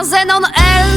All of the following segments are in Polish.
A Zenon L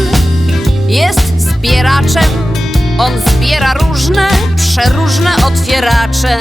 jest zbieraczem. On zbiera różne, przeróżne otwieracze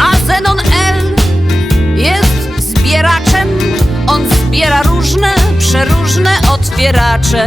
A Zenon L jest zbieraczem. On zbiera różne, przeróżne otwieracze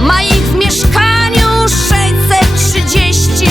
Ma ich w mieszkaniu 630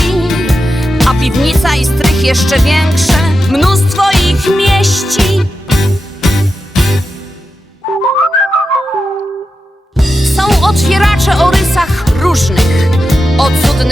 A piwnica i strych jeszcze większe. Mnóstwo ich mieści.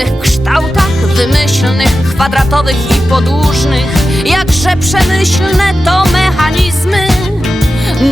O cudnych kształtach, wymyślnych, kwadratowych i podłużnych. Jakże przemyślne to mechanizmy.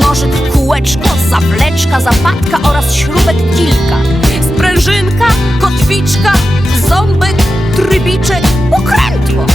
Nożyk, kółeczko, zawleczka, zapadka oraz śrubek kilka. Sprężynka, kotwiczka, ząbek, trybiczek, pokrętło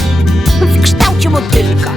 w kształcie motylka.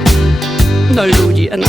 No ludzie, no.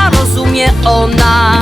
Rozumie ona.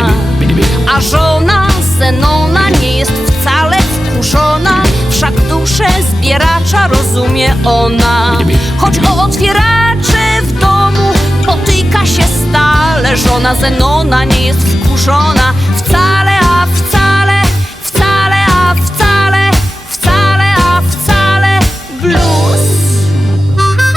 A żona Zenona nie jest wcale wkurzona, wszak duszę zbieracza rozumie ona. Choć o otwieracze w domu potyka się stale, żona Zenona nie jest wkurzona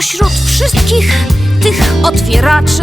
pośród wszystkich tych otwieraczy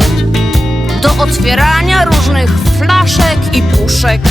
do otwierania różnych flaszek i puszek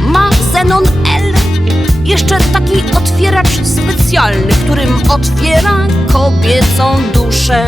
ma Zenon L jeszcze taki otwieracz specjalny, którym otwiera kobiecą duszę.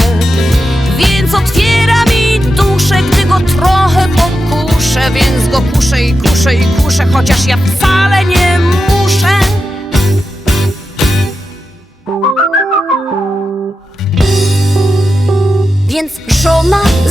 Więc otwiera mi duszę, gdy go trochę pokuszę, więc go kuszę i kuszę i kuszę, chociaż ja wcale nie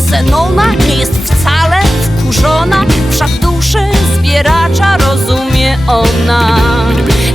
Zenona nie jest wcale wkurzona, wszak duszę zbieracza rozumie ona.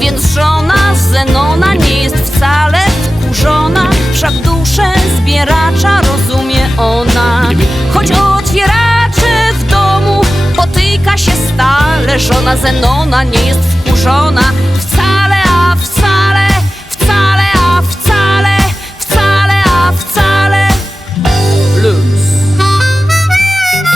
Więc żona Zenona nie jest wcale wkurzona, wszak duszę zbieracza rozumie ona. Choć o otwieracze w domu potyka się stale, żona Zenona nie jest wkurzona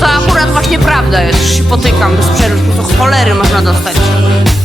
to akurat właśnie prawda jest, że się potykam bez przerwy, po prostu cholery można dostać.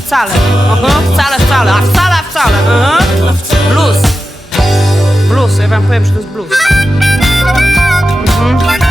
Wcale, Aha, wcale, wcale, a wcale, a wcale, Aha. Blues. Blues, ja wam powiem, że to jest blues. Mhm.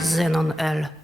Zenon L.